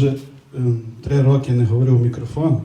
Вже ем, три роки не говорив в мікрофон.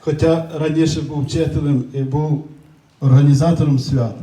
Хоча раніше був вчителем і був організатором свят.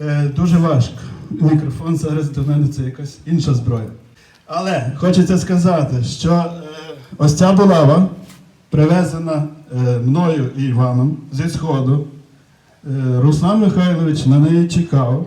Е, дуже важко. Мікрофон зараз до мене це якась інша зброя. Але хочеться сказати, що е, ось ця булава привезена е, мною і Іваном зі Сходу. Руслан Михайлович на неї чекав,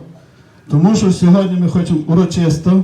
тому що сьогодні ми хочемо урочисто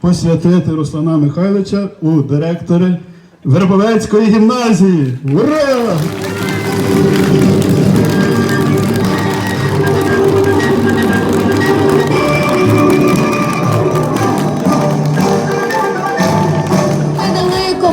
посвятити Руслана Михайловича у директори Вербовецької гімназії. Ура!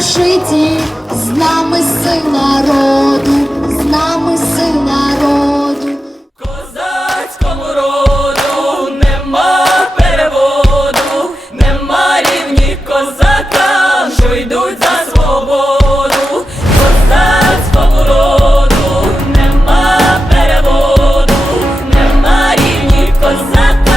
Шиті, з нами сил народу, з нами сил народу.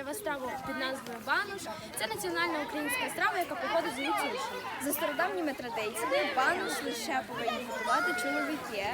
Для вас страву під назвою бануш. Це національна українська страва, яка походить з Гуцульщини. За стародавніми традиціями бануш лише повинні готувати чоловіки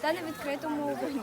та на відкритому вогні.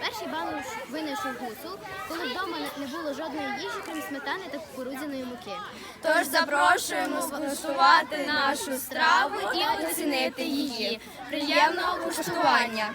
Перший бануш винайшов гусул, коли вдома не- не було жодної їжі, крім сметани та кукурудзяної муки. Тож запрошуємо скуштувати нашу страву і оцінити її. Приємного куштування!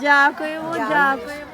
Дякуємо, дякуємо.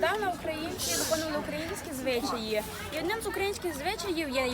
Давно українці виконували українські звичаї. І одним з українських звичаїв є,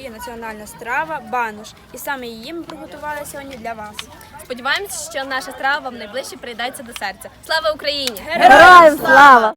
є національна страва бануш. І саме її ми приготували сьогодні для вас. Сподіваємося, що наша страва вам найближче прийдеться до серця. Слава Україні! Героям слава!